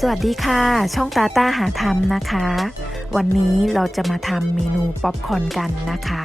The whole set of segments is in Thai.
สวัสดีค่ะ ช่องตาตาหาทำนะคะ วันนี้เราจะมาทำเมนูป๊อปคอนกันนะคะ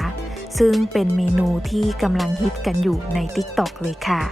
ซึ่งเป็นเมนูที่กำลังฮิตกันอยู่ใน TikTok เลยค่ะ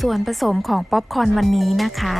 ส่วนผสมของป๊อปคอนวันนี้นะคะ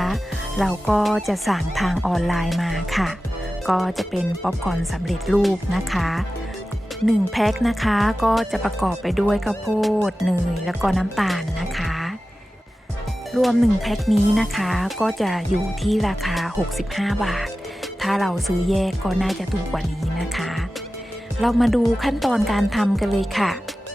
เราก็จะสั่งทางออนไลน์มาค่ะ ก็จะเป็นป๊อปคอนสำเร็จรูปนะคะ1แพ็คนะคะก็จะประกอบไปด้วยข้าวโพดเนยแล้วก็น้ำตาลนะคะ รวม 1 แพ็คนี้นะคะ ก็จะอยู่ที่ราคา 65 บาท ถ้าเราซื้อแยกก็น่าจะถูกกว่านี้นะคะ เรามาดูขั้นตอนการทำกันเลยค่ะ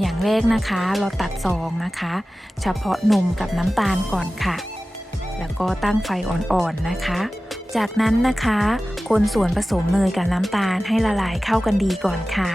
อย่างแรกนะคะเราตัดซองนะคะ เฉพาะนมกับน้ำตาลก่อนค่ะ แล้วก็ตั้งไฟอ่อนๆนะคะ จากนั้นนะคะ คนส่วนผสมเนยกับน้ำตาลให้ละลายเข้ากันดีก่อนค่ะ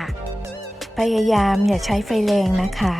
พยายามอย่าใช้ไฟแรงนะคะ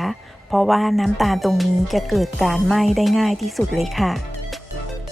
เพราะว่าน้ำตาลตรงนี้จะเกิดการไหม้ได้ง่ายที่สุดเลยค่ะ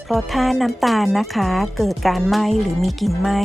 เพราะถ้าน้ำตาลนะคะ เกิดการไหม้หรือมีกลิ่นไหม้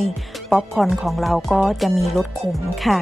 ป๊อปคอร์นของเราก็จะมีรสขมค่ะ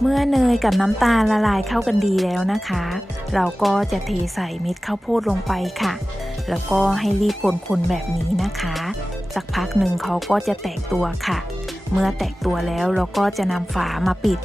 เมื่อเนยกับน้ำตาลละลายเข้ากันดีแล้วนะคะ เราก็จะเทใส่เม็ดข้าวโพดลงไปค่ะ แล้วก็ให้รีบคนๆแบบนี้นะคะ สักพักหนึ่งเขาก็จะแตกตัวค่ะ เมื่อแตกตัวแล้วเราก็จะนำฝามาปิด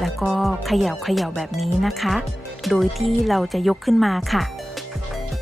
แล้วก็เขย่าเขย่าแบบนี้นะคะ โดยที่เราจะยกขึ้นมาค่ะ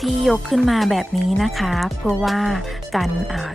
ที่ยกขึ้นมาแบบนี้นะคะ เพราะว่ากัน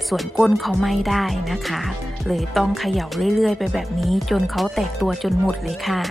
ส่วนก้นเขาไม่ได้นะคะ เลยต้องเขย่าเรื่อยๆ ไปแบบนี้ จนเขาแตกตัวจนหมดเลยค่ะ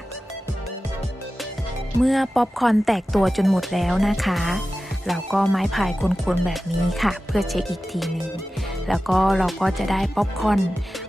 เมื่อป๊อปคอนแตกตัวจนหมดแล้วนะคะ เราก็ไม้พายคนๆแบบนี้ค่ะ เพื่อเช็คอีกทีหนึ่งแล้วก็เราก็จะได้ป๊อปคอน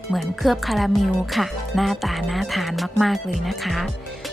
เหมือนเคลือบคาราเมลค่ะ หน้าตาน่าทานมากๆเลยนะคะ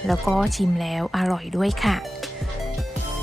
แล้วก็ชิมแล้วอร่อยด้วยค่ะ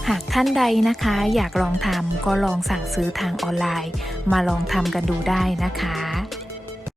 หากท่านใดนะคะ อยากลองทำก็ลองสั่งซื้อทางออนไลน์ มาลองทำกันดูได้นะคะ